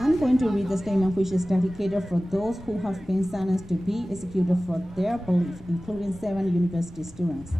I'm going to read the statement which is dedicated for those who have been sentenced to be executed for their belief, including seven university students.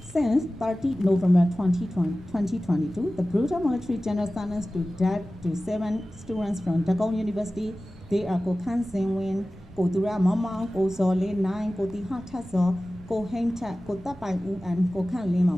Since 30 November 2020 2022, the brutal military general sentenced to death to seven students from Dagon University. They are Ko Khan Singwin, Ko Dura Mama, Ko Zole Nine, Ko Tiha Tazo, Ko Heng Ko Tapai U, and Ko Khan Lim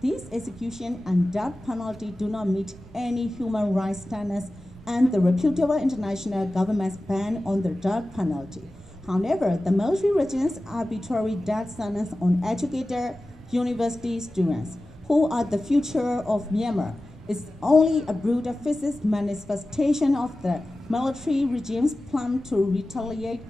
These execution and death penalty do not meet any human rights standards and the reputable international government's ban on the death penalty. However, the military regime's arbitrary death sentence on educated university students who are the future of Myanmar is only a brutal physical manifestation of the military regime's plan to retaliate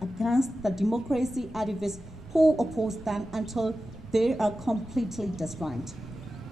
against the democracy activists who oppose them until they are completely destroyed.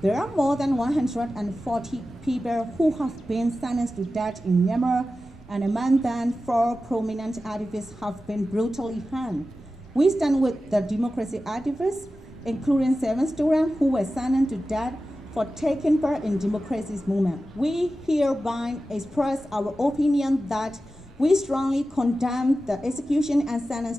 There are more than 140 people who have been sentenced to death in Myanmar, and among them, four prominent activists have been brutally hanged. We stand with the democracy activists, including seven students who were sentenced to death for taking part in democracy's movement. We hereby express our opinion that we strongly condemn the execution and sentence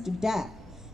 to death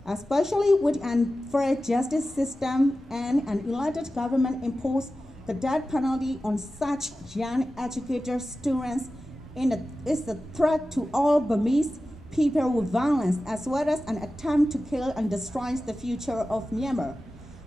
especially with an unfair justice system and an elected government impose the death penalty on such young educated students a, is a threat to all Burmese people with violence as well as an attempt to kill and destroy the future of Myanmar.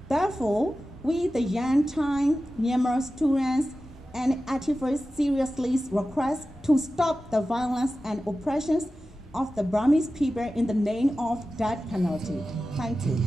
Therefore, we, the young time Myanmar students and activists seriously request to stop the violence and oppressions of the Burmese people in the name of death penalty. Thank you.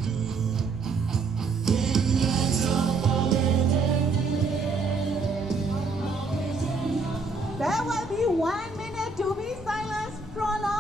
There will be one minute to be silenced from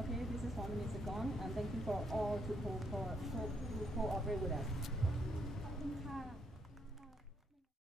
Okay, this is one minute gone, and thank you for all to co- to cooperate with us.